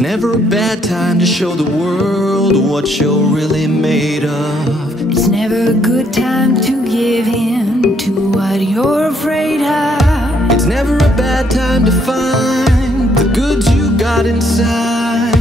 never a bad time to show the world what you're really made of. It's never a good time to give in to what you're afraid of. It's never a bad time to find the goods you got inside.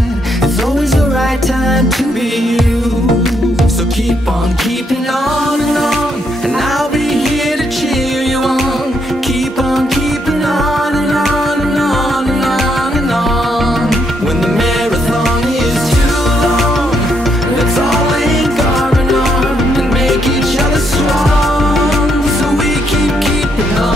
It's always the right time to be you. So keep on keeping on.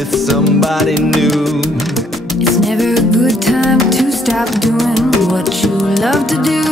with somebody new. It's never a good time to stop doing what you love to do.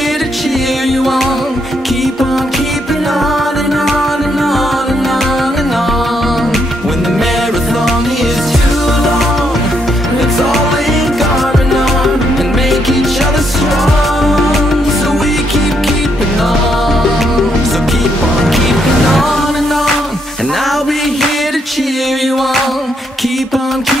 cheer you on. Keep on, keep